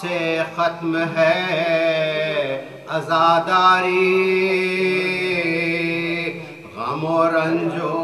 से खत्म है, आजादारी। गम और रंजो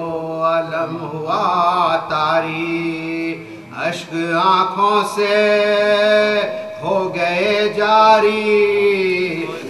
अलम हुआ तारी। अश्क आँखों से हो गए जारी।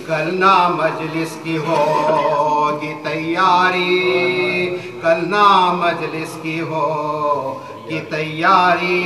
कल ना मजलिस की होगी तैयारी। कल ना मजलिस की होगी तैयारी।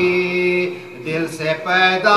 दिल से पैदा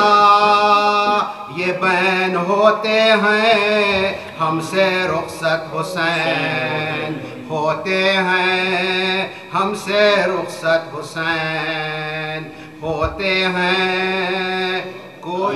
ये बहन होते हैं, हमसे रुखसत हुसैन होते हैं, हमसे रुखसत हुसैन होते हैं। कोई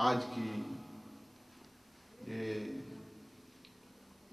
आज की ये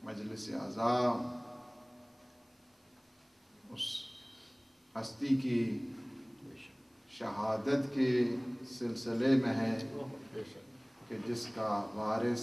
मजलिस आज़ाम उस हस्ती की शहादत के सिलसिले में है कि जिसका वारिस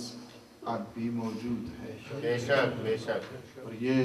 अब भी मौजूद है। बेशक बेशक। और ये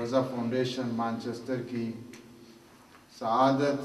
रज़ा फाउंडेशन मैनचेस्टर की सआदत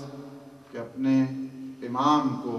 के अपने इमाम को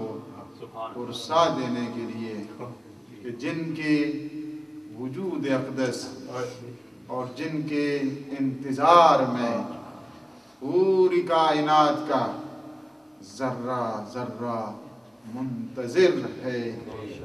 पुरसा देने के लिए कि जिनके वजूद अकदस और जिनके इंतज़ार में पूरी कायनात का ज़र्रा ज़र्रा मुंतज़िर है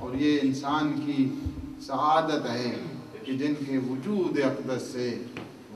और ये इंसान की सआदत है कि जिनके वजूद अकदस से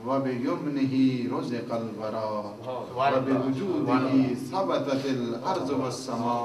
वब युमन ही रोज़ कल वब वजूद ही सबततिल अर्ज़ वस्समा।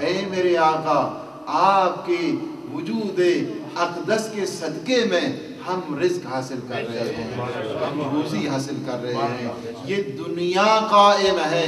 ऐ मेरे आका आपके वजूद अकदस के सदके में हम रिज्क हासिल कर रहे हैं हम रोजी हासिल कर रहे हैं। ये दुनिया कायम है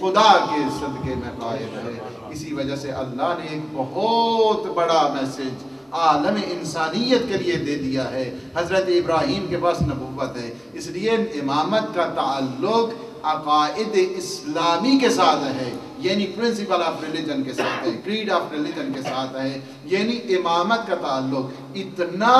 खुदा के सदके में कायम है। इसी वजह से अल्लाह ने एक बहुत बड़ा मैसेज आलम इंसानियत के लिए दे दिया है। हज़रत इब्राहीम के पास नबूवत है। इसलिए इमामत का ताल्लुक अकायद इस्लामी के साथ है। यानी प्रिंसिपल ऑफ़ रिलीजन के साथ है क्रीड ऑफ़ रिलीजन के साथ है, यानी इमामत का ताल्लुक। इतना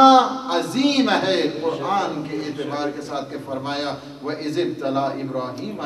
अजीम है कुरान के एतबार के साथ के फरमाया व इज़िब तला इब्राहीम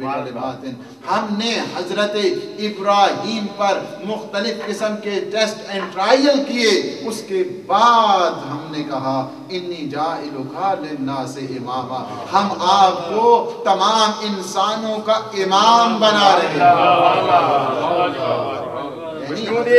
बिकलिमातिन। हमने हज़रत इब्राहीम पर मुख्तलिफ़ किस्म के टेस्ट एंड ट्रायल किए, उसके बाद हमने कहा, इन्नी जाइलुका लिन्नास इमामा। हम आपको तमाम इंसानों का इमाम बना रहे हैं।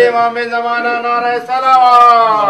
इमाम जमाना नारे सलाम।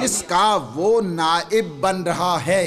जिसका वो नाइब बन रहा है।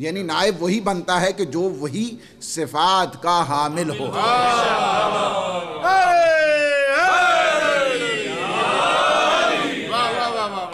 यानी नाइब वही बनता है कि जो वही सिफात का हामिल हो।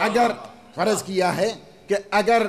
अगर फ़र्ज़ किया है कि अगर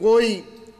कोई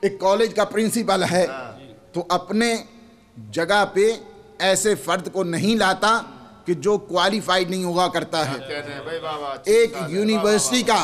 एक कॉलेज का प्रिंसिपल है तो अपने जगह पे ऐसे फर्द को नहीं लाता कि जो क्वालिफाइड नहीं हुआ करता है। एक यूनिवर्सिटी का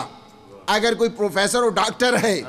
अगर कोई प्रोफेसर और डॉक्टर है।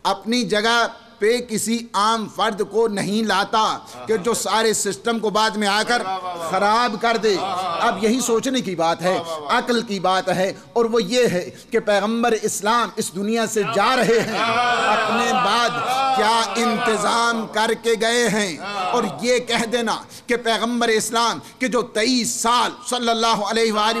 अपनी जगह पे किसी आम फर्द को नहीं लाता कि जो सारे सिस्टम को बाद में आकर खराब कर दे। अब यही सोचने की बात है अक्ल की बात है और वो ये है कि पैगंबर इस्लाम इस दुनिया से जा रहे हैं। अपने बाद क्या इंतज़ाम करके गए हैं। और ये कह देना कि पैगंबर इस्लाम के जो तेईस साल सल्लल्लाहु अलैहि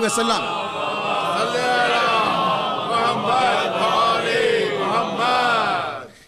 वसल्लम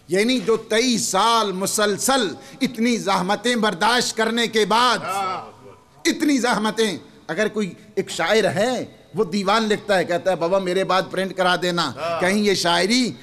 यानी जो तेईस साल मुसलसल इतनी जहमतें बर्दाश्त करने के बाद इतनी जहमतें अगर कोई एक शायर है वो दीवान लिखता है कहता है बाबा मेरे बाद प्रिंट करा देना। कहीं ये शायरी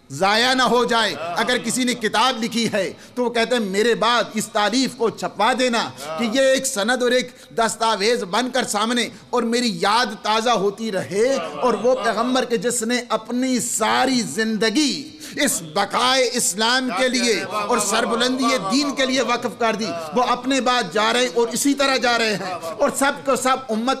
ज़ाया ना हो जाए। अगर किसी ने किताब लिखी है तो वो कहते हैं मेरे बाद इस तारीफ़ को छपवा देना कि ये एक सनद और एक दस्तावेज़ बनकर सामने और मेरी याद ताज़ा होती रहे और वो पैगंबर के जिसने अपनी सारी ज़िंदगी इस बकाए इस्लाम के लिए और सरबुलंदी दीन के लिए वक्फ कर दी। वो अपने बाद जा रहे हैं और इसी तरह जा रहे हैं और सबको सब उम्मत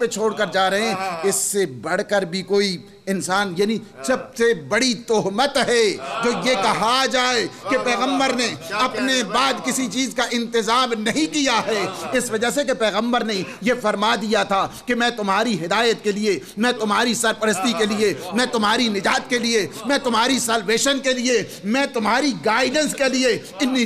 पे छोड़कर जा रहे हैं। इससे बढ़कर भी कोई इंसान यानी सबसे बड़ी तोहमत है जो ये कहा जाए कि पैगंबर ने अपने बाद किसी चीज़ का इंतज़ाम नहीं किया है। इस वजह से कि पैगंबर ने यह फरमा दिया था कि मैं तुम्हारी हिदायत के लिए मैं तुम्हारी सरपरस्ती के लिए मैं तुम्हारी निजात के लिए मैं तुम्हारी सल्वेशन के लिए मैं तुम्हारी गाइडेंस के लिए इन्नी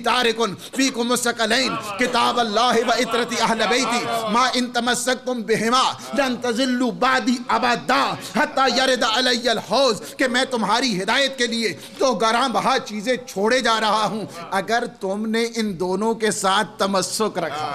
तारिकुन फीकुम मुस्तकलैन किताब अल्लाह व इतरती अहल बैती, मा इन तमस्सकतुम बिहिमा, लन तजिल्लु बादी अबदा, हत्ता यरद अलैयल हौज, कि मैं तुम्हारी हिदायत के लिए तो गरां बहा चीज़ें छोड़े जा रहा हूँ। अगर तुमने इन दोनों के साथ तमस्सुक रखा।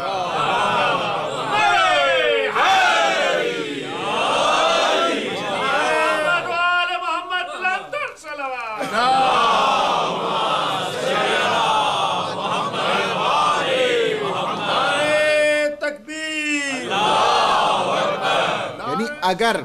अगर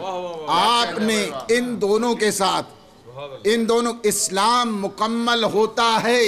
आपने इन दोनों के साथ इन दोनों इस्लाम मुकम्मल होता है।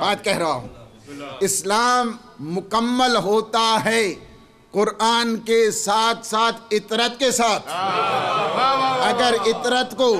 बात कह रहा हूँ। इस्लाम मुकम्मल होता है कुरान के साथ साथ इतरत के साथ। अगर इतरत को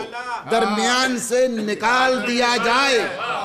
दरमियान से निकाल दिया जाए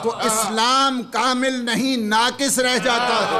तो इस्लाम कामिल नहीं नाकिस रह जाता है।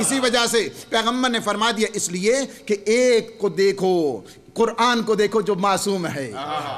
इसी वजह से पैगंबर ने फरमा दिया इसलिए कि एक को देखो कुरान को देखो जो मासूम है।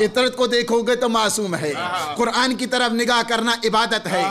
इतरत को देखोगे तो मासूम है। कुरान की तरफ़ निगाह करना इबादत है।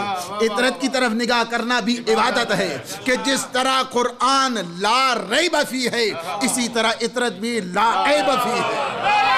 इतरत की तरफ़ निगाह करना भी इबादत है कि जिस तरह कुरान ला रई बफी है इसी तरह इतरत भी ला बफी है।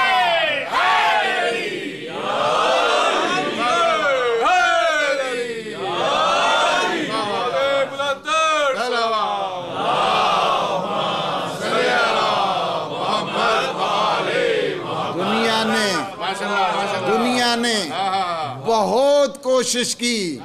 कोशिश की,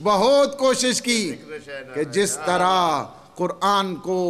बहुत कोशिश की कि जिस तरह कुरान को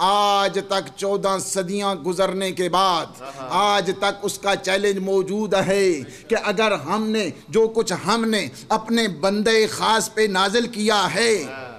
आज तक चौदह सदियाँ गुजरने के बाद, आज तक उसका चैलेंज मौजूद है कि अगर हमने, जो कुछ हमने अपने बंदे खास पे नाजिल किया है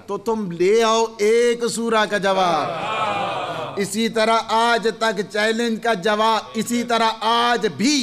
तो तुम ले आओ एक सूरा का जवाब। इसी तरह आज तक चैलेंज का जवाब, इसी तरह आज भी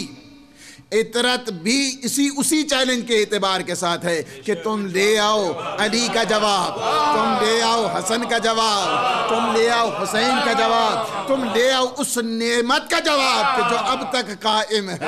इतरत भी इसी, उसी चैलेंज के एतबार के साथ है कि तुम ले आओ अली का जवाब, तुम ले आओ हसन का जवाब, तुम ले आओ हुसैन का जवाब, तुम ले आओ उस नेमत का जवाब जो अब तक कायम है।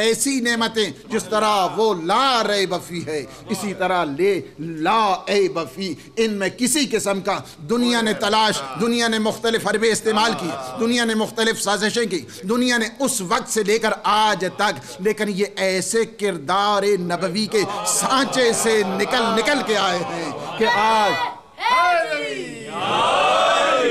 ऐसी नेमतें जिस तरह वो ला रे बफी है, इसी तरह ले ला ए बफी। इनमें किसी किस्म का दुनिया ने तलाश, दुनिया ने मुख्तलिफ़ हरबे इस्तेमाल की, दुनिया ने मुख्तलिफ़ साजिशें की, दुनिया ने उस वक्त से लेकर आज तक, लेकिन ये ऐसे किरदार नबवी के सांचे से निकल निकल के आए हैं कि आज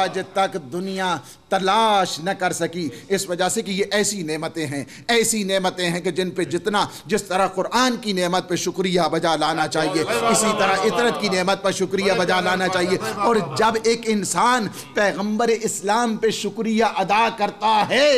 आज तक दुनिया तलाश न कर सकी। इस वजह से कि ये ऐसी नेमतें हैं, ऐसी नेमतें हैं कि जिन पे जितना, जिस तरह कुरान की नेमत पे शुक्रिया बजा लाना चाहिए, इसी तरह इतरत की नेमत पर शुक्रिया बजा लाना चाहिए। और जब एक इंसान पैगंबर इस्लाम पे शुक्रिया अदा करता है,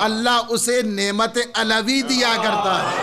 अल्लाह उसे नेमत अलवी दिया करता है।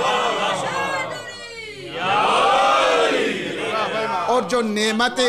जो नेमत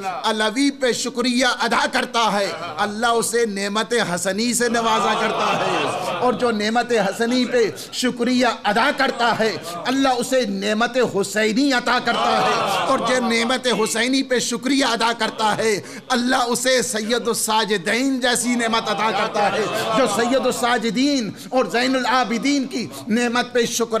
अलवी पे शुक्रिया अदा करता है, अल्लाह उसे नेमत हसनी से नवाजा करता है। और जो नेमत हसनी पे शुक्रिया अदा करता है, अल्लाह उसे नेमत हुसैनी अदा करता है। और जो नेमत हुसैनी पे शुक्रिया अदा करता है, अल्लाह उसे सैयद साजिदैन जैसी नेमत अदा करता है। जो सैयद साजिदीन और जैनुल आबिदीन की नेमत पे शुक्र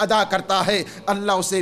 अदा करता है, अल्लाह उसे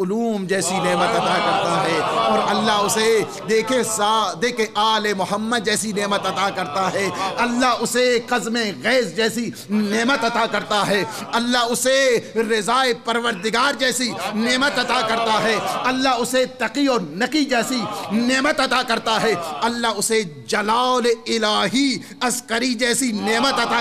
उलूम जैसी नेमत अदा करता है। और अल्लाह उसे देखे सा, देखे आले मोहम्मद जैसी नेमत अता करता है। अल्लाह उसे कज़म गैस जैसी नेमत अता करता है। अल्लाह उसे रज़ाए परवरदिगार जैसी नेमत अता करता है। अल्लाह उसे तकी और नकी जैसी नेमत अता करता है। अल्लाह उसे जलाल इलाही अस्करी जैसी नेमत अता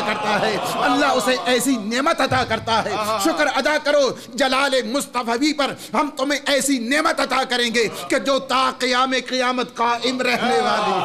करता है। अल्लाह उसे ऐसी नेमत अता करता है। शुक्र अदा करो जलाल मुस्तफ़ी पर, हम तुम्हें ऐसी नेमत अता करेंगे कि जो ता क़याम क़यामत कायम रहने वाली।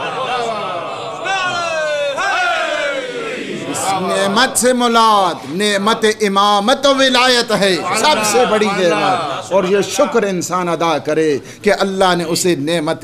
नेमत से मुलाद, नेमत इमामत विलायत है। सबसे बड़ी नेमत। और ये शुक्र इंसान अदा करे कि अल्लाह ने उसे नेमत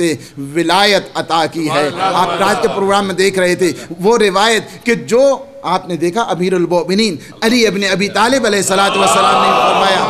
विलायत अता की है। आप रात के प्रोग्राम में देख रहे थे, वो रिवायत कि जो आपने देखा अमीरुलमोमिनीन अली अबन अबी तालिब सलात वसलाम ने फरमाया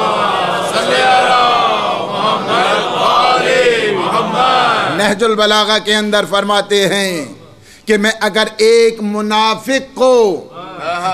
नहजुल बलागा के अंदर फरमाते हैं कि मैं अगर एक मुनाफिक को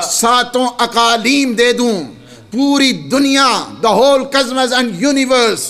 सातों अकालीम दे दूँ पूरी दुनिया the whole cosmos and universe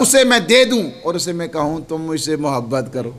उसे मैं दे दूँ और उसे मैं कहूँ तुम मुझसे मोहब्बत करो।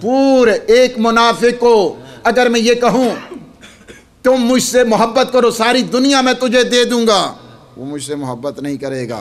पूरे एक मुनाफिक को अगर मैं ये कहूँ तुम मुझसे मोहब्बत करो सारी दुनिया में तुझे दे दूँगा वो मुझसे मोहब्बत नहीं करेगा।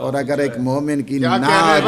और अगर एक मोमिन की नाक हैं?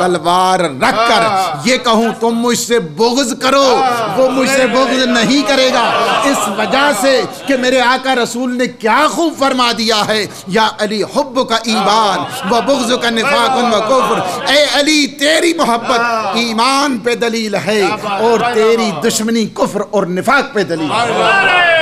तलवार रख कर ये कहूँ तुम मुझसे बुग्ज करो। वो मुझसे बुग्ज नहीं करेगा। इस वजह से कि मेरे आका रसूल ने क्या खूब फरमा दिया है या अली हुब्ब का ईमान व बुग्ज का निफाकुन व कुफ्र। ए अली तेरी मोहब्बत ईमान पे दलील है और तेरी दुश्मनी कुफ्र और निफाक पे दलील है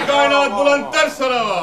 कायनात बुलंदर सलावा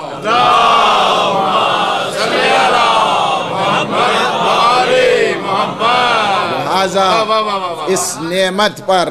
लिहाजा इस नेमत पर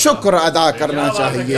शुक्र अदा करना चाहिए?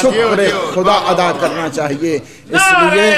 शुक्र। खुदा अदा करना चाहिए इसलिए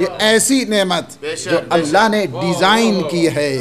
ये ऐसी नेमत जो अल्लाह ने डिज़ाइन की है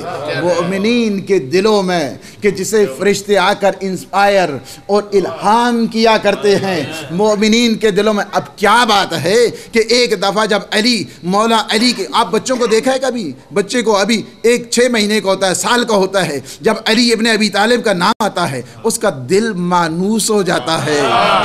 मोमिनीन के दिलों में कि जिसे फरिश्ते आकर इंस्पायर और इल्हाम किया करते हैं। मोमिनीन के दिलों में अब क्या बात है कि एक दफ़ा जब अली मौला अली के आप बच्चों को देखा है कभी? बच्चे को अभी एक छः महीने का होता है साल का होता है। जब अली इब्ने अबी तालिब का नाम आता है उसका दिल मानूस हो जाता है।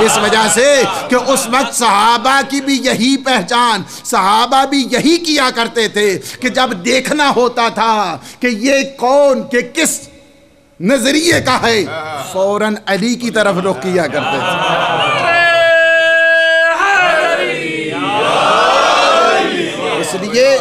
इस वजह से कि उस वक्त सहाबा की भी यही पहचान सहाबा भी यही किया करते थे कि जब देखना होता था कि ये कौन के किस नज़रिए का है फ़ौरन अली की तरफ़ रुख किया करते थे। इसलिए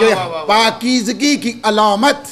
कि पाकीजगी की अलामत।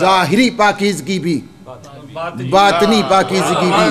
जाहिरी पाकीजगी भी। बातनी पाकीजगी भी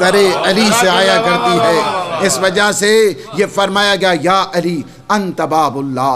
तरे अली से आया करती है इस वजह से ये फरमाया गया या अली अंत बाबुल्ला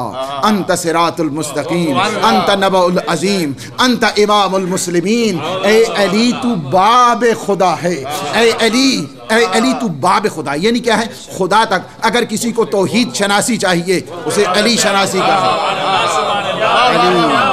अंत सिरातुल मुस्तकीम अंत नबउल अजीम अंत इमामुल मुस्लिमीन ए अली तू बाब खुदा है ए अली ए अली तू बाब खुदा यानी क्या है खुदा तक अगर किसी को तौहीद शनासी चाहिए उसे अली शनासी का अली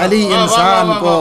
अली इंसान को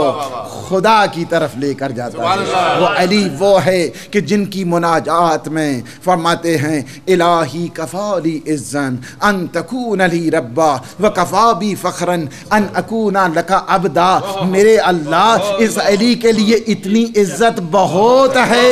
खुदा की तरफ़ लेकर जाता है। वो अली वो है कि जिनकी मुनाजात में फरमाते हैं इलाही कफाली इज्जन अन तकून अली रब्बा व कफाबी फ़खरन अन अकूना लका अबदा। मेरे अल्लाह इस अली के लिए इतनी इज़्ज़त बहुत है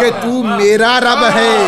कि तू मेरा रब है।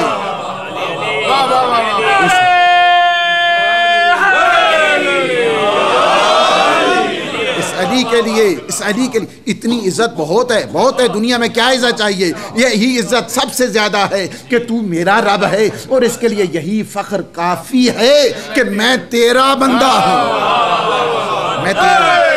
अली के लिए, इस अली के लिए इतनी इज़्ज़त बहुत है बहुत है दुनिया में, क्या इज़्ज़त चाहिए? यही इज़्ज़त सबसे ज़्यादा है कि तू मेरा रब है और इसके लिए यही फख्र काफ़ी है कि मैं तेरा बंदा हूँ। मैं तेरा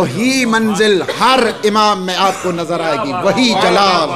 वही मंजिल हर इमाम में आपको नज़र आएगी। वही जलाल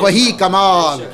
वही कमाल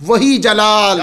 वही जलाल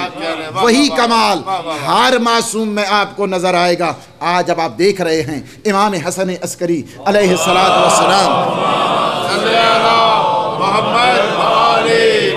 वही कमाल हर मासूम में आपको नज़र आएगा। आज अब आप देख रहे हैं इमाम हसन अस्करी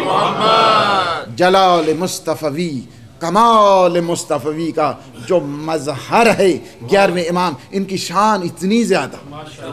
मोहम्मद जलाल मुस्तफ़वी कमाल मुस्तफ़वी का, जो मजहर है ग्यारहवें इमाम। इनकी शान इतनी ज़्यादा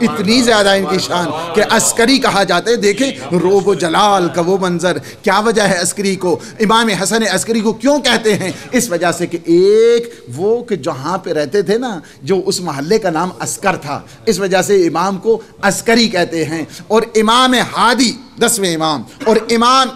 इतनी ज़्यादा इनकी शान कि अस्करी कहा जाता है। देखें, रोब जलाल का वो मंज़र, क्या वजह है अस्करी को? इमाम हसन अस्करी को क्यों कहते हैं? इस वजह से कि एक वो कि जहाँ पे रहते थे ना, जो उस मोहल्ले का नाम अस्कर था, इस वजह से इमाम को अस्करी कहते हैं। और इमाम हादी, दसवें इमाम, और इमाम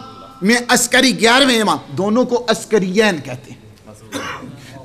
में अस्करी ग्यारहवें इमाम दोनों को अस्करियन कहते हैं।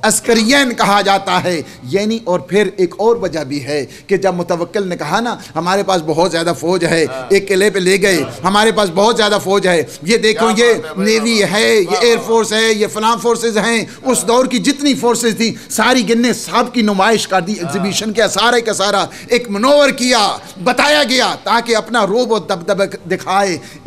अस्करियन कहा जाता है। यानी और फिर एक और वजह भी है कि जब मुतवक्किल ने कहा ना हमारे पास बहुत ज़्यादा फ़ौज है एक किले पे ले गए हमारे पास बहुत ज़्यादा फ़ौज है। ये देखो ये नेवी है ये एयरफोर्स है ये फलाम फोर्सेज हैं। उस दौर की जितनी फोर्सेज थी सारी गिनने साहब की नुमाइश कर दी एग्जीबिशन किया सारे का सारा एक मनोवर किया बताया गया ताकि अपना रोब और दबदब दिखाए।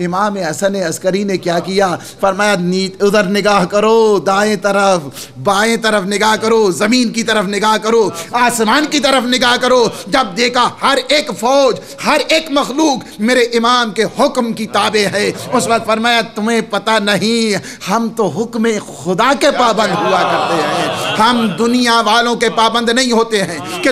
इमाम हसन अस्करी ने क्या किया? फरमाया उधर निगाह करो दाएँ तरफ़ बाएँ तरफ़ निगाह करो ज़मीन की तरफ़ निगाह करो आसमान की तरफ़ निगाह करो। जब देखा हर एक फौज हर एक मखलूक मेरे इमाम के हुक्म की ताबे है उस वक्त फरमाया तुम्हें पता नहीं हम तो हुक्म खुदा के पाबंद हुआ करते हैं। हम दुनिया वालों के पाबंद नहीं होते हैं कि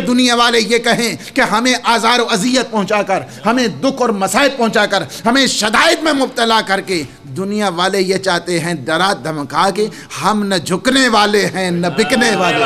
दुनिया वाले ये कहें कि हमें आज़ार अजियत पहुंचाकर हमें दुख और मसायब पहुंचाकर हमें शदायत में मुबतला करके दुनिया वाले ये चाहते हैं डरा धमका के हम न झुकने वाले हैं न बिकने वाले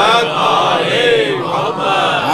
और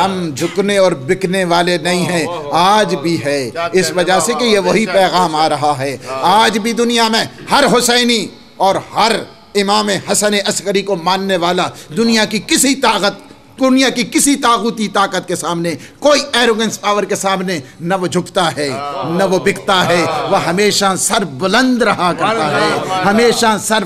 हम झुकने और बिकने वाले नहीं हैं आज भी है। इस वजह से कि ये वही पैगाम आ रहा है। आज भी दुनिया में हर हुसैनी और हर इमाम हसन असगरी को मानने वाला दुनिया की किसी ताकत दुनिया की किसी ताकूती ताकत के सामने कोई एरोगेंस पावर के सामने न वो झुकता है न वो बिकता है। वह हमेशा सर बुलंद रहा करता है हमेशा सर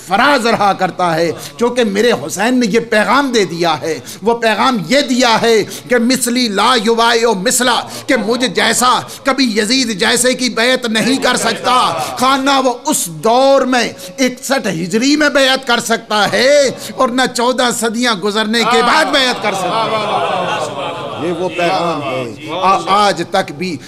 फराज रहा करता है। क्योंकि मेरे हुसैन ने यह पैगाम दे दिया है वो पैगाम ये दिया है कि मिसली ला युवायो मिसला कि मुझे जैसा कभी यजीद जैसे की बैत नहीं कर सकता। खाना वो उस दौर में इकसठ हिजरी में बैत कर सकता है और न चौदह सदियाँ गुजरने के बाद बैत कर सकता ये वो पैगाम है। आ, आज तक भी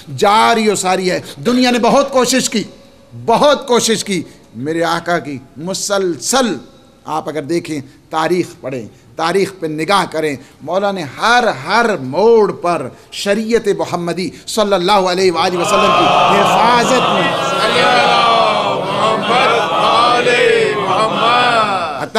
जारी और सारी है। दुनिया ने बहुत कोशिश की बहुत कोशिश की। मेरे आका की मुसलसल आप अगर देखें तारीख पढ़ें तारीख पे निगाह करें मौला ने हर हर मोड़ पर शरीयत मोहम्मदी सल्लल्लाहु अलैहि वसल्लम की हिफाजत में।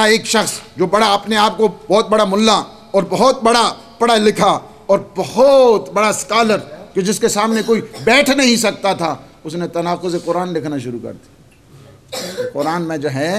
एक शख्स जो बड़ा अपने आप को बहुत बड़ा मुल्ला और बहुत बड़ा पढ़ा लिखा और बहुत बड़ा स्कॉलर कि जिसके सामने कोई बैठ नहीं सकता था उसने तनाकुज कुरान लिखना शुरू कर दिया। कुरान में जो है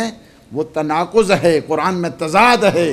वो तनाकुज है कुरान में तजाद है।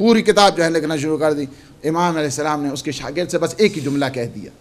पूरी किताब जो है लिखना शुरू कर दी। इमाम अलैहिस्सलाम ने उसके शागिर्द से बस एक ही जुमला कह दिया।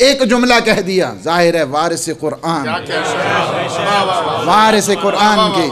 एक जुमला कह दिया ज़ाहिर है वारिस कुरान। वारिस कुरान के।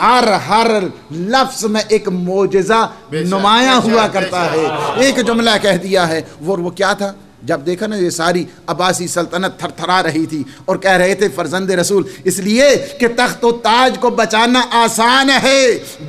हर हर लफ्ज में एक मोजा नुमाया हुआ करता है। एक जुमला कह दिया है वो वो क्या था? जब देखा ना ये सारी अब्बासी सल्तनत थरथरा रही थी और कह रहे थे फर्जंद रसूल इसलिए कि तख्त ताज को बचाना आसान है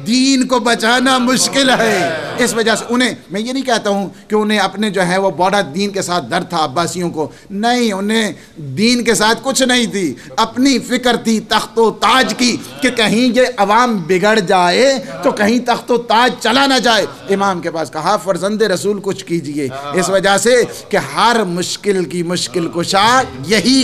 दीन को बचाना मुश्किल है। इस वजह से उन्हें मैं ये नहीं कहता हूँ कि उन्हें अपने जो है वो बड़ा दीन के साथ डर था अब्बासियों को। नहीं उन्हें दीन के साथ कुछ नहीं थी। अपनी फ़िक्र थी तख्त व ताज की कि कहीं ये अवाम बिगड़ जाए तो कहीं तख्त व ताज चला ना जाए। इमाम के पास कहा फर्जंद रसूल कुछ कीजिए। इस वजह से कि हर मुश्किल की मुश्किल कुशा यही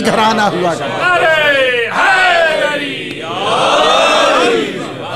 घराना हुआ करता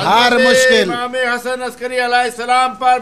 हर मुश्किल। हसन अस्करी अलैहिस्सलाम पर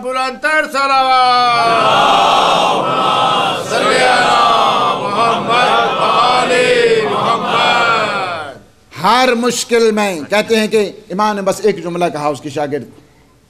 मोहम्मद हर मुश्किल में कहते हैं कि इमाम ने बस एक जुमला कहा उसकी शागिर्द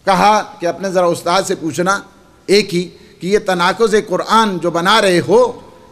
कहा कि अपने ज़रा उस्ताद से पूछना एक ही कि ये तनाकुज़ कुरान जो बना रहे हो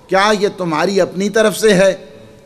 क्या ये तुम्हारी अपनी तरफ़ से है?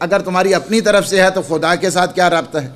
अगर तुम्हारी अपनी तरफ़ से है तो खुदा के साथ क्या रब्त है?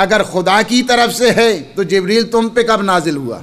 अगर खुदा की तरफ़ से है तो जबरील तुम पे कब नाजिल हुआ?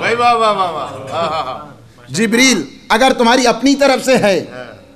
भाई वाह वाह वाह वाह। हाँ, हाँ, हाँ। जिब्रील अगर तुम्हारी अपनी तरफ़ से है।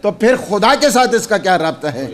तो फिर खुदा के साथ इसका क्या रब्त है?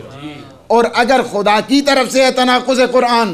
और अगर खुदा की तरफ़ से है तनाकुज़ कुरान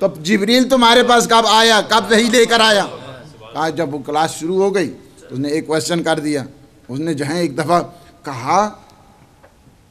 तो जबरील तुम्हारे पास कब आया कब वही लेकर आया? कहा जब वो क्लास शुरू हो गई तो उसने एक क्वेश्चन कर दिया। उसने जो है एक दफ़ा कहा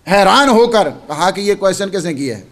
हैरान होकर कहा कि ये क्वेश्चन किसने किया है?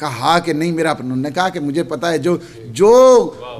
कहा कि नहीं मेरा अपना उन्होंने कहा कि मुझे पता है जो जो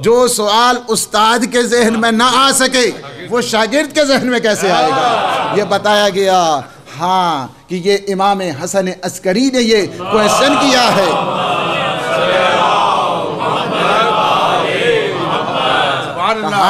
जो सवाल उस्ताद के जहन में ना आ सके वो शागिर्द के जहन में कैसे आएगा? ये बताया गया हाँ कि ये इमाम हसन अस्करी ने ये क्वेश्चन किया है।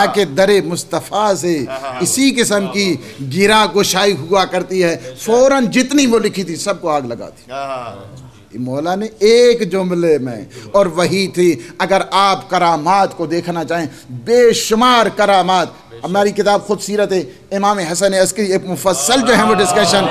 कि दरे मुस्तफ़ा से इसी किस्म की गिरा गुशाई हुआ करती है। फ़ौरन जितनी वो लिखी थी सबको आग लगा दी। मौला ने एक जुमले में और वही थी अगर आप करामात को देखना चाहें बेशुमार करामात। हमारी किताब खुद सीरत है इमाम हसन अस्करी एक मुफसल जो है वो डिस्कशन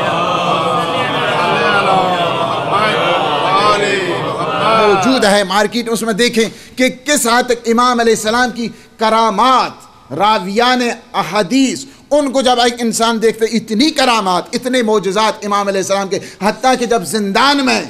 मौजूद है मार्केट में उसमें देखें कि किस हद तक इमाम अलैहिस्सलाम की करामात रावियान अहदीस उनको जब एक इंसान देखते इतनी करामात इतने मोजात इमाम अलैहिस्सलाम के हती कि जब जिंदान में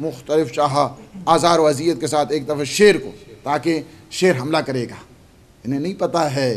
मुख्तलिफ़ चाह आज़ार अजियत के साथ एक दफ़ा शेर को ताकि शेर हमला करेगा। इन्हें नहीं पता है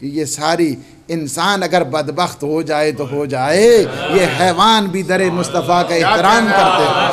कि ये सारी इंसान अगर बदबख्त हो जाए तो हो जाए ये हैवान भी दर मुस्तफ़ा का एहतराम करते हैं।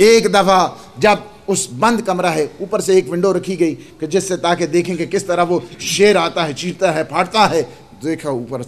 एक दफ़ा जब उस बंद कमरा है, ऊपर से एक विंडो रखी गई कि जिससे ताकि देखें कि किस तरह वो शेर आता है, चीरता है फाटता है। देखा ऊपर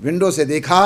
विंडो से देखा,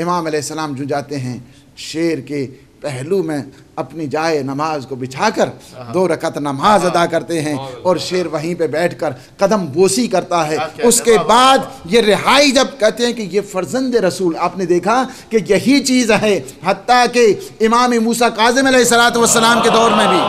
इमाम सलाम जो जाते हैं, शेर के पहलू में अपनी जाए नमाज़ को बिछाकर दो रकत नमाज़ अदा करते हैं और शेर वहीं पे बैठकर कदम बोसी करता है। उसके बाद ये रिहाई जब कहते हैं कि ये फर्जंद रसूल आपने देखा कि यही चीज़ है हत्ता कि इमाम मूसा काजिम सलाम के दौर में भी।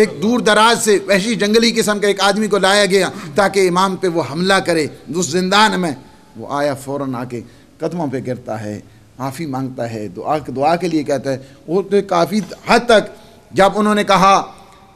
एक दूर दराज से वैसी जंगली किस्म का एक आदमी को लाया गया ताकि इमाम पे वो हमला करे। उस जिंदान में वो आया फ़ौर आके कदमों पर गिरता है, माफ़ी माँगता है, दुआ दुआ के लिए कहता है। वो तो काफ़ी हद तक जब उन्होंने कहा,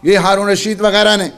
ये हारून रशीद वगैरह ने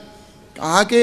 कहा कि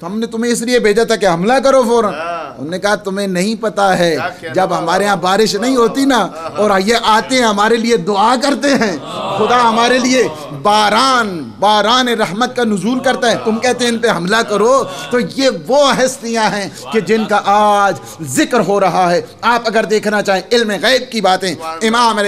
हमने तुम्हें इसलिए भेजा था कि हमला करो फ़ौरन? उन्होंने कहा तुम्हें नहीं पता है जब हमारे यहाँ बारिश नहीं होती ना और ये आते हैं हमारे लिए दुआ करते हैं खुदा हमारे लिए बारान बारान रहमत का नजूल करता है। तुम कहते हैं इन पे हमला करो। तो ये वो हस्तियाँ हैं कि जिनका आज ज़िक्र हो रहा है। आप अगर देखना चाहें इल्म गैब की बातें इमाम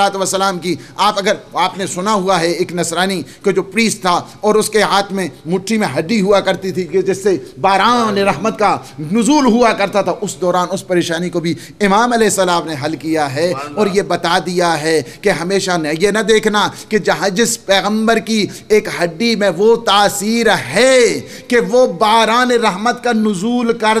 सलाम की आप अगर आपने सुना हुआ है एक नसरानी के जो प्रीस था और उसके हाथ में मुट्ठी में हड्डी हुआ करती थी कि जिससे बारान रहमत का नजूल हुआ करता था उस दौरान उस परेशानी को भी इमाम सलाम ने हल किया है और ये बता दिया है कि हमेशा न ये ना देखना कि जहाँ जिस पैगंबर की एक हड्डी में वो तासीर है कि वो बारान रहमत का नजूल कर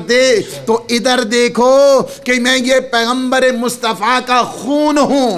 दे। तो इधर देखो कि मैं ये पैगंबर मुस्तफ़ा का खून हूँ।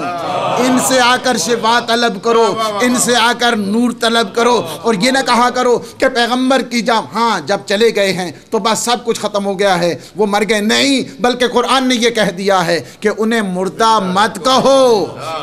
इनसे आकर शिफा तलब करो इनसे आकर नूर तलब करो और ये ना कहा करो कि पैगंबर की जब हाँ जब चले गए हैं तो बस सब कुछ ख़त्म हो गया है। वो मर गए नहीं, बल्कि कुरान ने ये कह दिया है कि उन्हें मुर्दा मत कहो।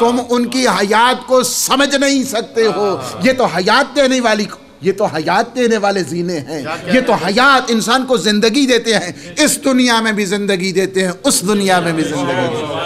तुम उनकी हयात को समझ नहीं सकते हो। ये तो हयात देने वाली ये तो हयात देने वाले जीने हैं। ये तो हयात इंसान को ज़िंदगी देते हैं। इस दुनिया में भी ज़िंदगी देते हैं, उस दुनिया में भी ज़िंदगी देते हैं।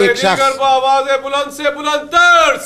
एक शख्स। को आवाज़ बुलंद से बुलंद तर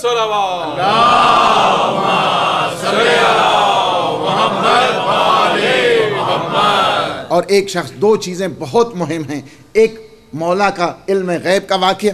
और एक शख्स दो चीज़ें बहुत मुहिम हैं। एक मौला का इल्म गैब का वाक़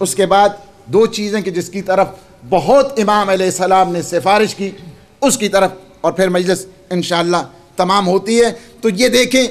उसके बाद दो चीज़ें कि जिसकी तरफ़ बहुत इमाम सलाम ने सिफारिश की उसकी तरफ़ और फिर मजलिस इन तमाम होती है। तो ये देखें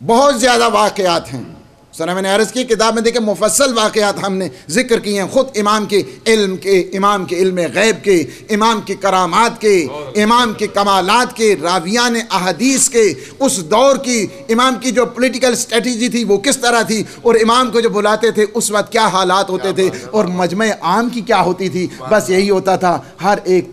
बहुत ज़्यादा वाक़ात हैं। सर मैंने अर्ज़ की किताब में देखे मुफसल वाक़ात हमने ज़िक्र किए हैं ख़ुद इमाम के इल्म के इमाम के इल्म गैब के इमाम के करामात के इमाम के कमालात के रावियान अहदीस के उस दौर की इमाम की जो पोलिटिकल स्ट्रेटजी थी वो किस तरह थी और इमाम को जो बुलाते थे उस वक्त क्या हालात होते थे और मजम आम की क्या होती थी बस यही होता था हर एक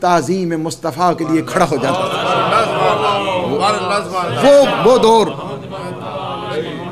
ताज़ीम मुस्तफ़ा के लिए खड़ा हो जाता था। वो वो दौर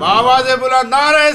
आवाज़ बुलंद नारे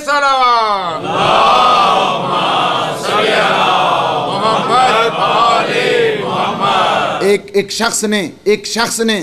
एक एक शख्स ने एक शख्स ने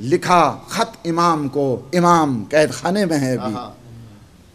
लिखा खत इमाम को इमाम कैद खाने में है अभी।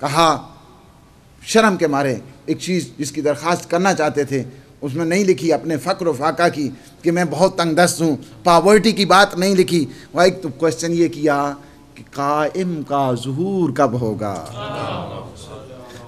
कहा शर्म के मारे एक चीज़ जिसकी दरख्वास्त करना चाहते थे उसमें नहीं लिखी अपने फ़क्र फाका की कि मैं बहुत तंग दस्त हूँ पावर्टी की बात नहीं लिखी। वह एक तो क्वेश्चन ये किया कायम का जहूर कब होगा?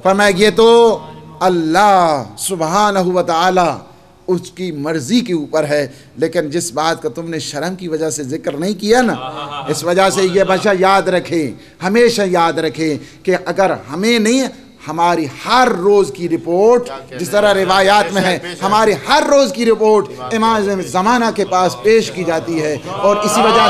फरमाया ये तो अल्लाह सुबहान व तआला उसकी मर्ज़ी के ऊपर है लेकिन जिस बात का तुमने शर्म की वजह से ज़िक्र नहीं किया ना इस वजह से ये बच्चा याद रखे हमेशा याद रखे कि अगर हमें नहीं हमारी हर रोज़ की रिपोर्ट जिस तरह रिवायात में है हमारी हर रोज़ की रिपोर्ट इमाम ज़माना के पास पेश की जाती है और इसी वजह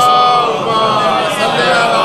से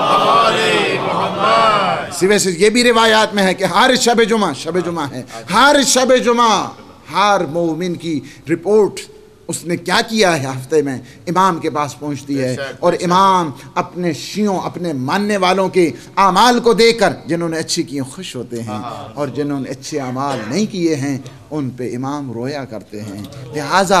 सिवे से ये भी रिवायात में है कि हर शब जुमा शब जुमा है। हर शब जुमा हर मोमिन की रिपोर्ट उसने क्या किया है हफ़्ते में? इमाम के पास पहुँचती है और इमाम अपने शियों अपने मानने वालों के अमाल को देखकर जिन्होंने अच्छे किए खुश होते हैं और जिन्होंने अच्छे अमाल नहीं किए हैं उन पे इमाम रोया करते हैं। लिहाजा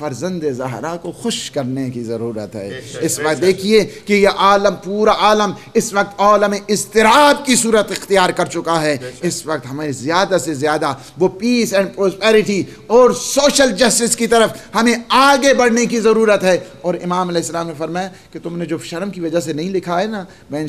फर्जंद जहरा को खुश करने की ज़रूरत है। इस वक्त देखिए कि यह आलम पूरा आलम इस वक्त आलम इसतराब की सूरत इख्तियार कर चुका है। इस वक्त हमें ज़्यादा से ज़्यादा वो पीस एंड प्रोस्पेरिटी और सोशल जस्टिस की तरफ़ हमें आगे बढ़ने की ज़रूरत है। और इमाम अलैहिस्सलाम ने फरमाया कि तुमने जो शर्म की वजह से नहीं लिखा है ना मैं इन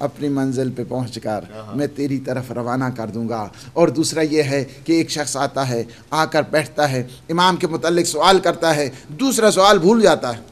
अपनी मंजिल पे पहुँच कर मैं तेरी तरफ़ रवाना कर दूँगा। और दूसरा ये है कि एक शख्स आता है आकर बैठता है इमाम के मतलब सवाल करता है दूसरा सवाल भूल जाता है।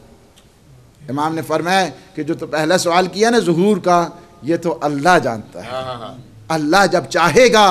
इमाम ने फरमाया कि जो तो पहला सवाल किया ना जहूर का ये तो अल्लाह जानता है। अल्लाह जब चाहेगा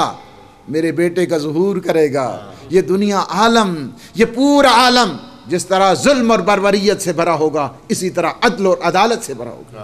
मेरे बेटे का जहूर करेगा। ये दुनिया आलम ये पूरा आलम जिस तरह जुल्म और बरवरीत से भरा होगा इसी तरह अदल और अदालत से भरा होगा।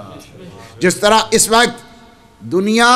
जिस तरह इस वक्त दुनिया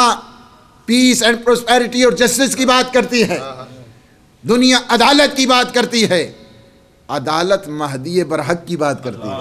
पीस एंड प्रोस्पेरिटी और जस्टिस की बात करती है दुनिया अदालत की बात करती है अदालत महदी बरहक की बात करती है।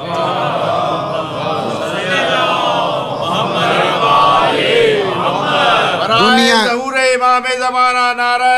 दुनिया इमाम जमाना नारा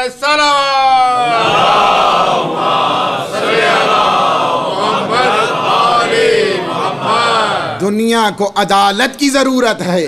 दुनिया को अदालत की ज़रूरत है।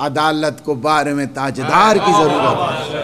अदालत को बारे में ताजदार की ज़रूरत है।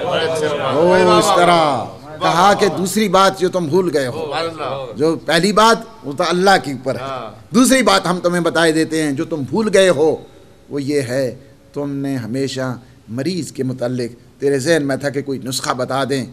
ओ इस तरह। कहा कि दूसरी बात जो तुम भूल गए हो। जो पहली बात वो तो अल्लाह के ऊपर है। दूसरी बात हम तुम्हें बताए देते हैं जो तुम भूल गए हो वो ये है तुमने हमेशा मरीज़ के मुतलक तेरे जहन में था कि कोई नुस्खा बता दें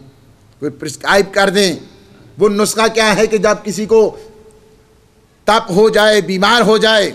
कोई प्रिस्क्राइब कर दें। वो नुस्खा क्या है कि जब किसी को तप हो जाए बीमार हो जाए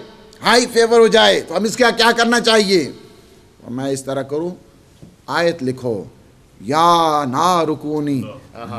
हाई फेवर हो जाए तो हम इसका क्या करना चाहिए? और मैं इस तरह करूँ आयत लिखो या ना रुकूनी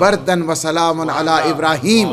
बर्तन व सलाम अला इब्राहिम।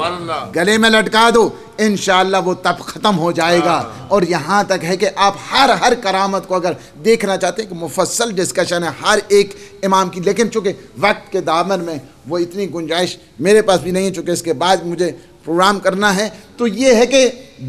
गले में लटका दो इन वो तब ख़त्म हो जाएगा। और यहाँ तक है कि आप हर हर करामत को अगर देखना चाहते हैं कि मुफसल डिस्कशन है हर एक इमाम की लेकिन चूँकि वक्त के दामन में वो इतनी गुंजाइश मेरे पास भी नहीं है चूँकि इसके बाद मुझे प्रोग्राम करना है तो ये है कि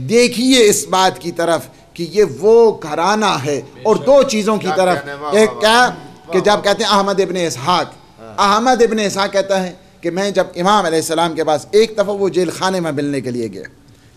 देखिए इस बात की तरफ़ कि ये वो घराना है और दो चीज़ों की तरफ़। एक क्या कि जब कहते हैं अहमद इबन इसहाक अहमद इबन इसहाक कहता है कि मैं जब इमाम सलाम के पास एक दफ़ा वो जेल खाने में मिलने के लिए गया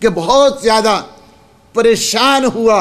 कि बहुत ज़्यादा परेशान हुआ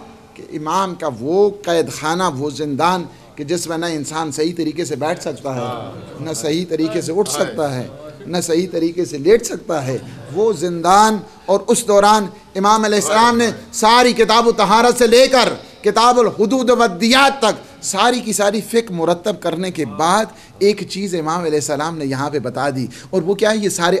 कि इमाम का वो कैद खाना वो जिंदान कि जिसमें ना इंसान सही तरीके से बैठ सकता है ना सही तरीके से उठ सकता है। न सही तरीके से लेट सकता है। वो जिंदान और उस दौरान इमाम अलैहिस्सलाम ने सारी किताब तहारत से लेकर किताब हदूद वदियात तक सारी की सारी फ़िक मुरतब करने के बाद एक चीज़ इमाम सलाम ने यहाँ पे बता दी। और वो क्या है? ये सारे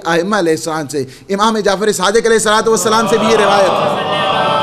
आयमा से, इमाम जाफ़र सदक सलाम से भी ये रिवायत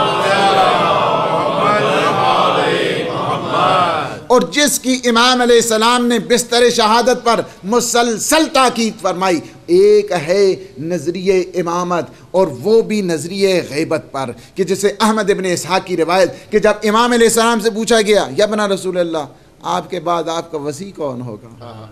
और जिसकी इमाम सलाम ने बिस्तर शहादत पर मुसलसल ताकीद फरमाई, एक है नज़रिए इमामत और वो भी नज़रिए गैबत पर, कि जैसे अहमद इबन इसहाक की रिवायत, कि जब इमाम सलाम से पूछा गया यबना रसूल अल्लाह आपके बाद आपका वसी कौन होगा?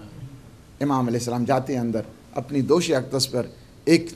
इमाम सलाम जाते हैं अंदर, अपनी दोष अक्तस पर, एक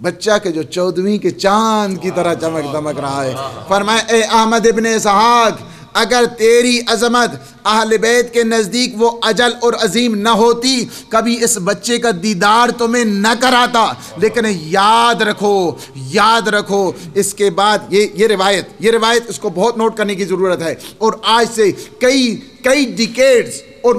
बच्चा के जो चौदहवीं के चाँद की तरह चमक दमक रहा है, फरमाए अहमद इबन इसहाक अगर तेरी अजमत अहल बैत के नज़दीक वो अजल और अजीम न होती, कभी इस बच्चे का दीदार तुम्हें न कराता। लेकिन याद रखो याद रखो, इसके बाद ये ये रिवायत ये रिवायत इसको बहुत नोट करने की ज़रूरत है। और आज से कई कई डिकेड्स और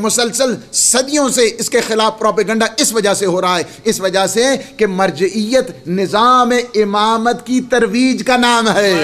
मुसलसल सदियों से इसके खिलाफ प्रोपेगंडा इस वजह से हो रहा है। इस वजह से कि मर्जियत निज़ाम इमामत की तरवीज का नाम है।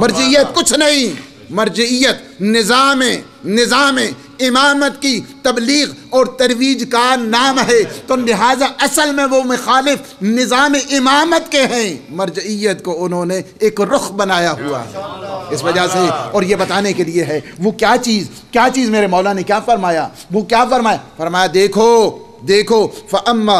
मर्जियत कुछ नहीं। मर्जियत निज़ाम निज़ाम इमामत की तबलीग और तरवीज का नाम है। तो लिहाजा असल में वो मुखालिफ निज़ाम इमामत के हैं। मर्जियत को उन्होंने एक रुख बनाया हुआ है। इस वजह से और ये बताने के लिए है, वो क्या चीज़ क्या चीज़ मेरे मौला ने क्या फरमाया? वो क्या फरमाया? फरमाया, देखो देखो फ़म्मा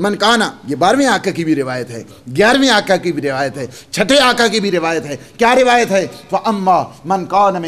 मनकाना ये बारहवीं आका की भी रिवायत है, ग्यारहवीं आका की भी रिवायत है, छठे आका की भी रिवायत है। क्या रिवायत है? फ़म्मा मनकान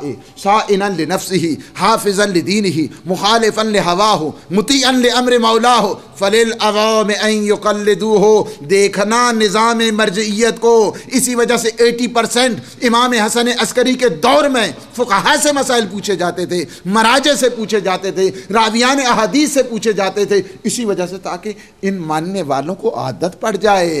साइन नफ्स ही हाफिज़न दीन ही मुखालिफ़न हवा हो मुती अमर मौला हो फ़लिल अवाम युकलदू हो देखना निज़ाम मर्जियत को। इसी वजह से एटी परसेंट इमाम हसन अस्करी के दौर में फ़ुकहा से मसाइल पूछे जाते थे, मराजे से पूछे जाते थे रावियान अहादीस से पूछे जाते जाते थे। इसी वजह से ताकि इन मानने वालों को आदत पड़ जाए।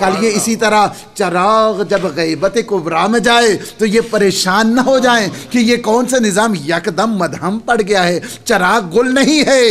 कल ये इसी तरह चराग जब गैबत कुबरा में जाए तो ये परेशान ना हो जाए कि ये कौन सा निज़ाम यकदम मदहम पड़ गया है। चराग गुल नहीं है।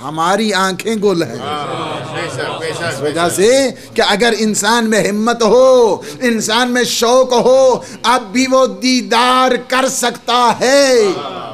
हमारी आँखें गुल हैं। वजह से कि अगर इंसान में हिम्मत हो, इंसान में शौक हो, अब भी वो दीदार कर सकता है।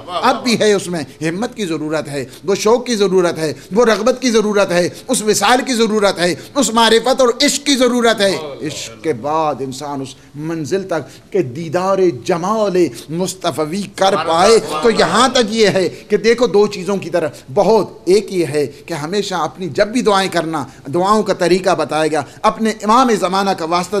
अब भी है उसमें। हिम्मत की ज़रूरत है वो शौक की ज़रूरत है वो रगबत की ज़रूरत है उस विसाल की ज़रूरत है उस मारिफत और इश्क की ज़रूरत है। इश्क के बाद इंसान उस मंजिल तक के दीदार जमाल मुस्तफ़ी कर पाए। तो यहाँ तक ये है कि देखो दो चीज़ों की तरफ़ बहुत एक ये है कि हमेशा अपनी जब भी दुआएँ करना दुआओं का तरीका बताएगा। अपने इमाम ज़माना का वास्ता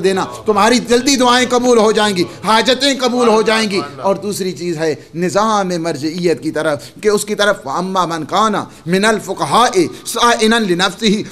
देना तुम्हारी जल्दी दुआएँ कबूल हो जाएँगी हाजतें कबूल हो जाएँगी। और दूसरी चीज़ है निज़ाम मरजियत की तरफ़ कि उसकी तरफ़ अम्मा मन खाना मिनल फ़ुकहा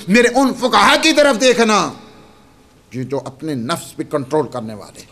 मेरे उन फ़ुकहा की तरफ़ देखना जी जो अपने नफ्स पे कंट्रोल करने वाले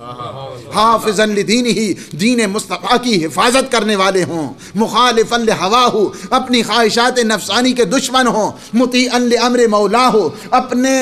हाफिजन दीन ही दीन मुस्तफ़ा की हिफाजत करने वाले हों मुखालिफन हवा हो अपनी ख्वाहिशात नफसानी के दुश्मन हों मुती अमर मौला हो अपने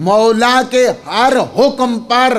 मौला के हर हुक्म पर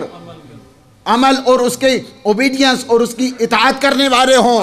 अमल और उसके ओबीडियंस और उसकी इतात करने वाले हों।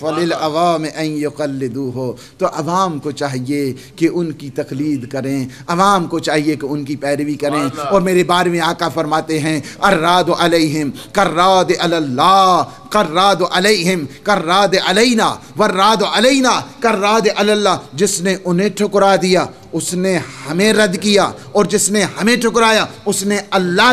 फलिल अवाम यकल्लू हो तो अवाम को चाहिए कि उनकी तकलीद करें। अवाम को चाहिए कि उनकी पैरवी करें। और मेरे बारहवीं आका फरमाते हैं अर्राद अलैहिम कर्राद अल्लाह कर्राद अलैहिम कर्राद अलैना वर्राद अलैना कर्राद अल्लाह जिसने उन्हें ठुकरा दिया उसने हमें रद्द किया और जिसने हमें ठुकराया उसने अल्लाह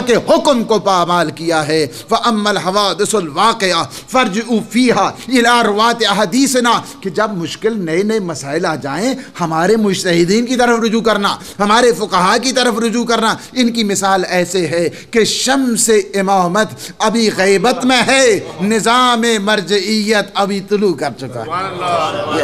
के हुक्म को पामाल किया है। व अमल हवादसुल वाक़या फ़र्ज़ फ़ीहा इला रवात अहदीसना कि जब मुश्किल नए नए मसाइल आ जाएँ हमारे मुश्तहिदीन की तरफ़ रुजू करना हमारे फ़ुकहा की तरफ़ रुजू करना इनकी मिसाल ऐसे है कि शम से इमामत अभी गैबत में है निज़ाम मरजइयत अभी तुलू कर चुका है।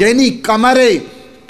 यानी कमरे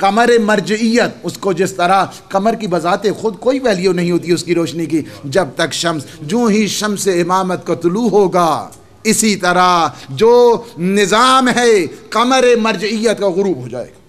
कमर मरजियत, उसको जिस तरह कमर की बजाते खुद कोई वैल्यू नहीं होती उसकी रोशनी की। जब तक शम्स, जो ही शम्स इमामत का तुलू होगा, इसी तरह जो निज़ाम है, कमर मरजियत का गुरूब हो जाएगा।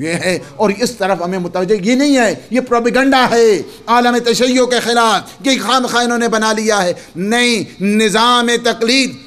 ये है, और इस तरफ़ हमें मुतवजह ये नहीं है, ये प्रोपिगंडा है, आलम तशैयों के ख़िलाफ़, कि खाम खानों ने बना लिया है। नहीं, निज़ाम तकलीद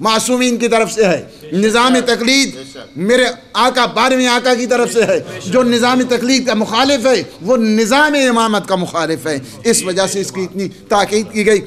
मासूमीन की तरफ़ से है। निज़ाम तकलीद मेरे आका बारहवीं आका की तरफ़ से है। जो निज़ाम तकलीद का मुखालिफ है वो निज़ाम इमामत का मुखालिफ है। इस वजह से इसकी इतनी ताकीद की गई।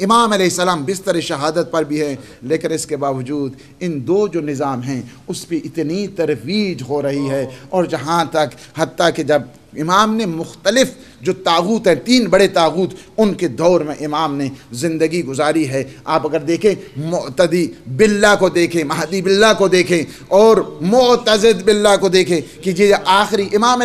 इमाम सलाम बिस्तर शहादत पर भी है लेकिन इसके बावजूद इन दो जो निज़ाम हैं उस पर इतनी तरवीज हो रही है। और जहाँ तक हती कि जब इमाम ने मुख्तलिफ़ जो तागूत हैं, तीन बड़े तागूत, उनके दौर में इमाम ने ज़िंदगी गुजारी है। आप अगर देखें मोतदी बिल्ला को देखें, महदी बिल्ला को देखें, और मोतज़द बिल्ला को देखें कि ये आखिरी इमाम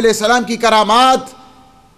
सलाम की करामात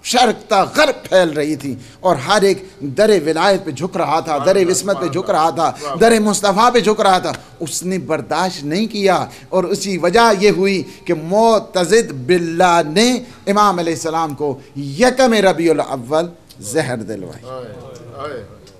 शर्कता गर्ब फैल रही थी और हर एक दर विलायत पे झुक रहा था दर विस्मत पे झुक रहा था दर मुस्तफ़ा पे झुक रहा था। उसने बर्दाश्त नहीं किया और उसी वजह यह हुई कि मोतज़द बिल्ला ने इमाम सलाम को यकम रबी अव्वल जहर दिलवाई।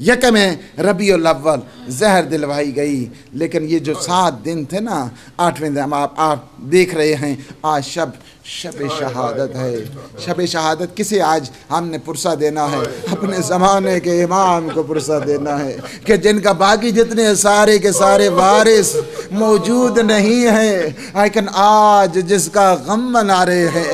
यकम रबी अव्वल जहर दिलवाई गई। लेकिन ये जो सात दिन थे ना आठवें दिन आप आप देख रहे हैं आज शब शब शहादत है। शब शहादत किसे आज हमने पुरसा देना है? अपने ज़माने के इमाम को पुरसा देना है। कि जिनका बाकी जितने सारे के सारे वारिस मौजूद नहीं है। लेकिन आज जिसका गम मना रहे हैं,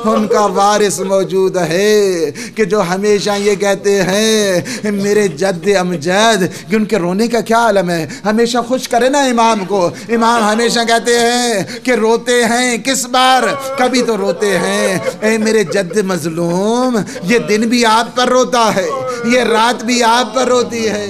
उनका वारिस मौजूद है। कि जो हमेशा ये कहते हैं, मेरे जद अमजद, कि उनके रोने का क्या आलम है? हमेशा खुश करे ना इमाम को। इमाम हमेशा कहते हैं कि रोते हैं किस बार? कभी तो रोते हैं। ए, मेरे जद मजलूम, ये दिन भी आप पर रोता है, ये रात भी आप पर रोती है।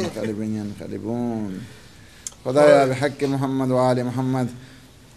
हक मोहम्मद वाल मोहम्मद,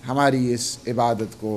हमारी इस इबादत को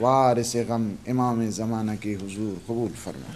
वार से गम इमाम ज़माना के हुजूर कबूल फरमा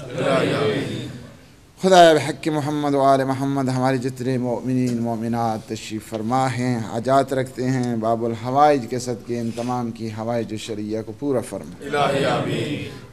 खुदा हक मोहम्मद वाल मोहम्मद हमारे जितने मोमिन मोमिनत तशरीफ़ फरमा हैं आजात रखते हैं बाबुल हवाइज के सदक़े इन तमाम की हवाइज शरिया को पूरा फरमा।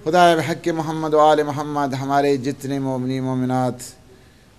खुदा हक मोहम्मद वाल मोहम्मद हमारे जितने मोमिन मोमिनत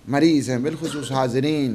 मरीज़ हैं बिलखसूस हाजरीन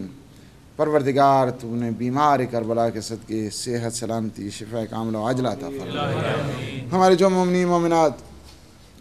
परवरदिगार तूने बीमार करबला के सदक़े सेहत सलामती शिफा कामल अजला था फरमा। हमारे जो मोमिन मोमिनत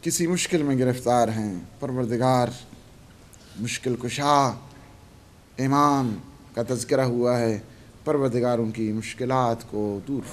किसी मुश्किल में गिरफ़्तार हैं परवरदिगार मुश्किल कुशा इमाम का तस्करा हुआ है परवरदिगार उनकी मुश्किल को दूर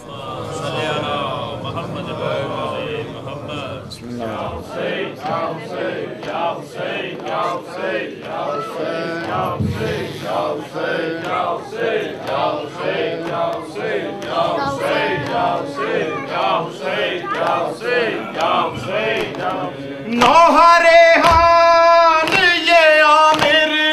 नौहरे हान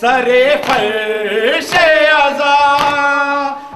सरे फर्शे अजा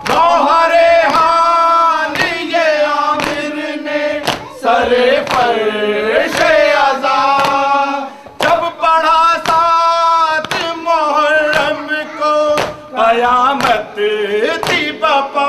नौहरे हान ये आमिर ने सरे फर्शे अजा जब पढ़ा सात मुहर्रम को कयामत थी बपा,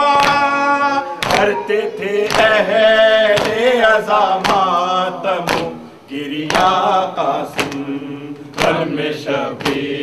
करते थे अहले अजा मातम गिरिया कासिम कल में शबीर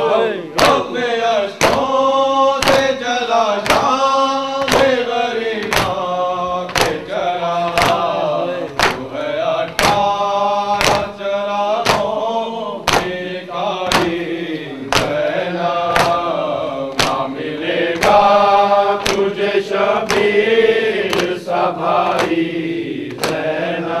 जैना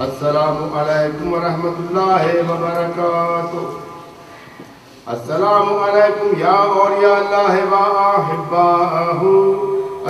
अस्सलामु रहमतुल्लाहि व बरकातुहू अस्सलामु अलैकुम या औलिया अल्लाह व अहिब्बाहु।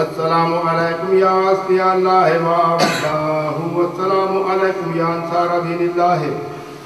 अस्सलामु अलैकुम या अस्फिया अल्लाह व अब्दाहु। अस्सलामु अलैकुम या अंसार दीनिल्लाह।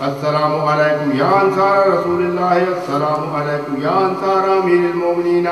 अस्सलामु अलैकुम या अंसार रसूलिल्लाह। अस्सलामु अलैकुम या अंसार अमीरुल मोमिनीन।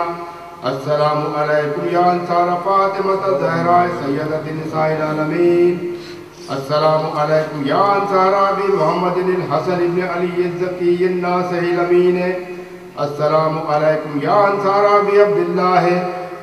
अस्सलामु अलैकुम या अंसार फातिमा ज़हरा सय्यदत निसाइल आलमीन अस्सलामु अलैकुम या अंसार अबी मोहम्मद बिन हसन इब्न अली ज़की नासिह अमीन अस्सलामु अलैकुम या अंसार अबी अब्दुल्लाह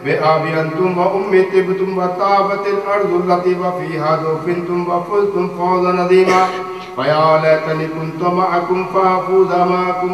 बे आबी अंतुम व उम्मी तिबतुम व ताबतिल अर्ज़ु लती व फीहा दुफिनतुम व फुज़तुम फौज़न अज़ीमा फया लैतनी कुन्तु मअकुम फअफूज़ मअकुम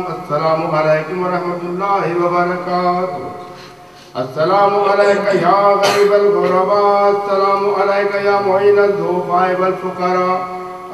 अस्सलामु अलैकुम व रहमतुल्लाहि व बरकातुहू अस्सलामु अलैका या गरीबल गुरबा अस्सलामु अलैका या मुइनल दुफाए वल फुकरा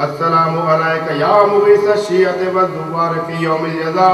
अस्सलामु अलैका या मुगीस शियत व दुबार फ़ी यौमिल जज़ा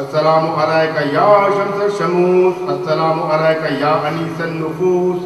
अस्सलामु अलैका या शम्स शमूस अस्सलामु अलैका या अनीसन नुफूस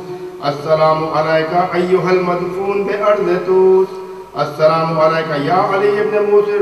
अस्सलामु अलैका अय्युहल मदफून बे अर्ज़ तूस अस्सलामु अलैका या अली इब्न मूसा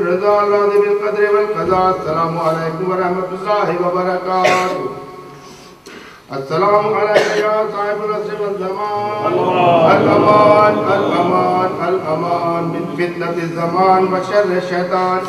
रज़ा राज़ी बिल क़द्र वल क़ज़ा अस्सलामु अलैकुम व रहमतुल्लाहि व बरकातुहू अस्सलाम अलैका या साहिबुल असर वल ज़मान अल अमान अल अमान अल अमान। मिन फितनतिz ज़मान व शर्र शैतान।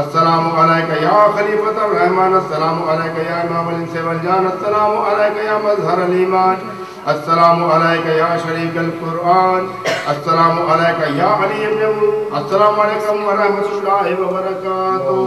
अस्सलाम अलैका या खलीफतुर रहमान। अस्सलाम अलैका या इमाम अल इंस वल जान। अस्सलाम अलैका या मज़हर अल ईमान अस्सलाम अलैका या शरीक अल कुरआन अस्सलाम अलैका या अली इब्न अस्सलाम अलैकुम व रहमतुल्लाहि व बरकातुहू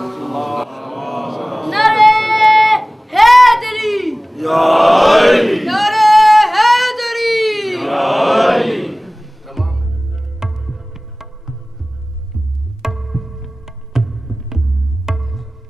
नारे हैदरी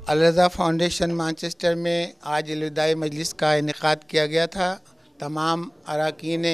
अलरज़ा फाउंडेशन मानचेस्टर में आज अलविदाई मजलिस का इनका किया गया था। तमाम अरकान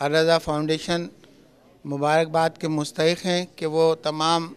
अलरज़ा फाउंडेशन मुबारकबाद के मुस्तक हैं कि वो तमाम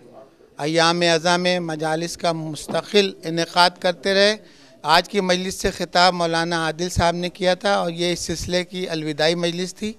अयाम अज़ा में मजालिस का मुस्तकिल इनका करते रहे। आज की मजलिस से ख़िताब मौलाना आदिल साहब ने किया था और ये इस सिलसिले की अलविदाई मजलिस थी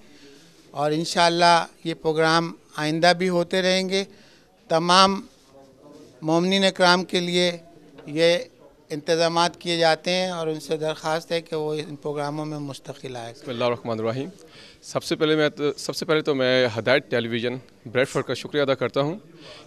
और इन ये प्रोग्राम आइंदा भी होते रहेंगे। तमाम ममिन कराम के लिए ये इंतज़ाम किए जाते हैं और उनसे दरख्वास्त है कि वो इन प्रोग्रामों में मुस्तकिल आए। सबसे पहले मैं तो सबसे पहले तो मैं हदायत टेलीविज़न, ब्रेडफोर्ड का शुक्रिया अदा करता हूँ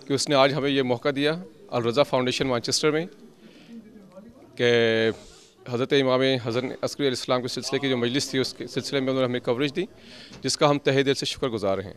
कि उसने आज हमें ये मौका दिया, अलरज़ा फाउंडेशन मानचेस्टर में। कि हज़रत इमाम हज़रत अस्करी इस्लाम के सिलसिले की जो मजलिस थी, उसके सिलसिले में उन्होंने हमें कवरेज दी, जिसका हम तहे दिल से शुक्रगुजार हैं।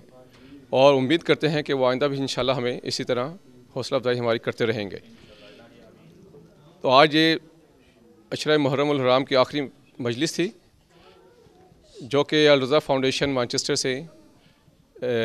और उम्मीद करते हैं कि वो आइंदा भी इन हमें इसी तरह हौसला अफजाई हमारी करते रहेंगे। तो आज ये अशरा मुहर्रम की आखिरी मजलिस थी, जो कि अलरज़ा फाउंडेशन मानचेस्टर से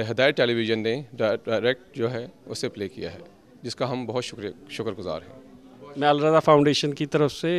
हदायत टेलीविज़न ने डायरेक्ट जो है उसे प्ले किया है, जिसका हम बहुत शुक्रिया शुक्रगुजार हैं। मैं अलरजा फाउंडेशन की तरफ़ से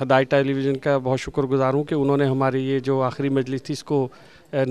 हदायत टेलीविज़न का बहुत शुक्रगुजार हूँ कि उन्होंने हमारी ये जो आखिरी मजलिस थी इसको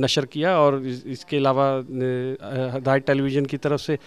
नशर किया और इसके अलावा हदायत टेलीविज़न की तरफ़ से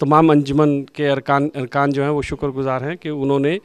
तमाम अंजमन के अरकान अरकान जो हैं वो शुक्रगुजार हैं कि उन्होंने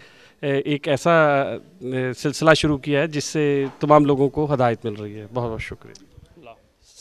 एक ऐसा सिलसिला शुरू किया है जिससे तमाम लोगों को हदायत मिल रही है बहुत बहुत शुक्रिया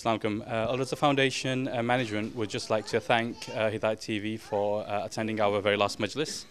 Assalamualaikum. Uh, Al Foundation uh, management would just like to thank uh, Hidayat TV for uh, attending our very last majlis.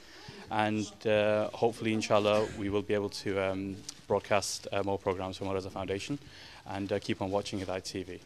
And uh, hopefully, inshallah, we will be able to um, broadcast uh, more programs from Al Foundation and uh, keep on watching Hidayah TV.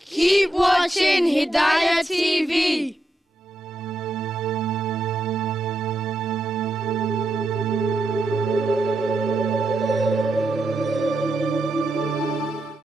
Keep watching Hidayah TV.